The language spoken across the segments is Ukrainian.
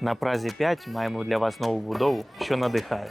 На Празі 5 маємо для вас нову будову, що надихає.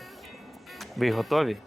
Ви готові?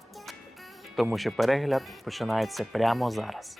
Тому що перегляд починається прямо зараз.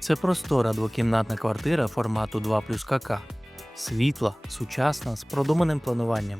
Це простора двокімнатна квартира формату 2 плюс КК. Світла, сучасна, з продуманим плануванням.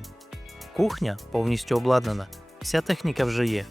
Кухня повністю обладнана, вся техніка вже є,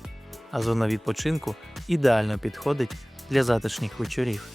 а зона відпочинку ідеально підходить для затишних вечорів.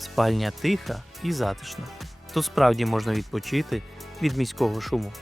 Спальня тиха і затишна. Тут справді можна відпочити від міського шуму.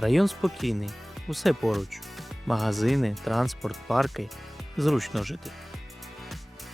Район спокійний, усе поруч. Магазини, транспорт, парки. Зручно жити.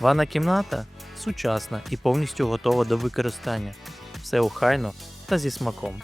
Ванна кімната сучасна і повністю готова до використання. Все охайно та зі смаком.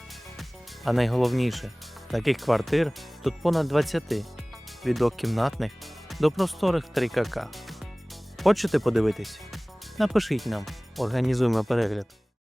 А найголовніше, таких квартир тут понад 20 від двокімнатних до просторих 3 КК. Хочете подивитись? Напишіть нам, організуємо перегляд.